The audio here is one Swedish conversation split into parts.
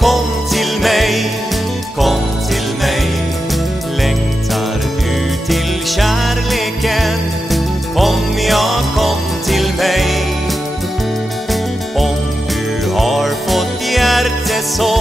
Kom till mig, kom till mig. Längtar du till kärleken? Kom, ja, kom till mig Om du har fått hjärtesorg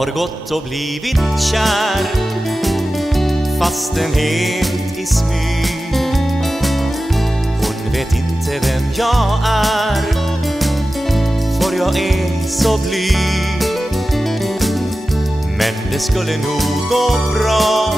har gått och blivit kär Fastän helt i smyg. Hon vet inte vem jag är För jag är så blyg Men det skulle nog gå bra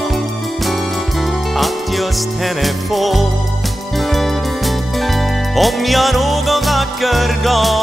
Att just henne få. Om jag någon vacker dag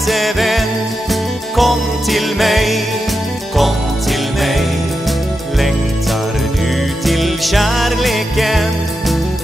hjärtevän Kom till mig, kom till mig. Längtar du till kärleken?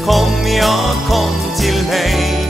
Kom, ja, kom till mig.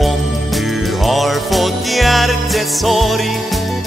Om du har fått hjärtesorg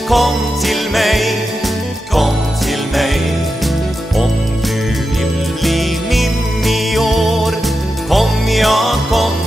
Kom till mig, kom till mig. Om du vill bli min i år Kom, ja, kom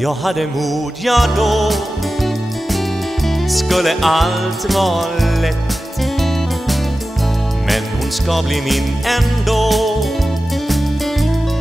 Om jag hade mod, ja då Skulle allt vara lätt. Men hon ska bli min ändå.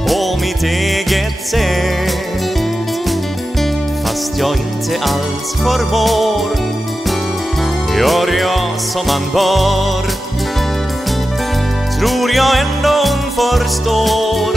På mitt eget sätt. Fast jag inte alls förmår Gör jag som man bör. Tror jag ändå hon förstår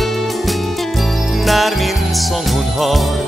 När min sång hon hör.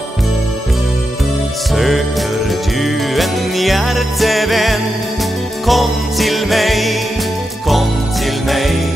Hjärte hjärtevän Kom till mig, kom till mig.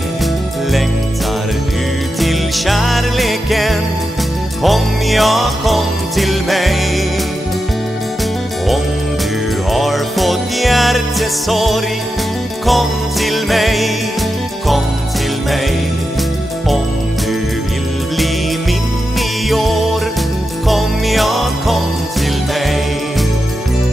Längtar du till kärleken. Kom, ja, kom till mig. Om du har fått hjärtesorg Kom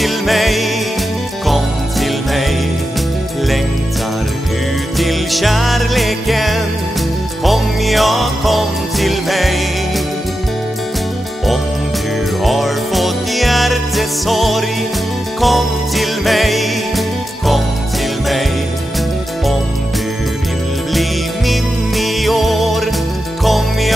Kom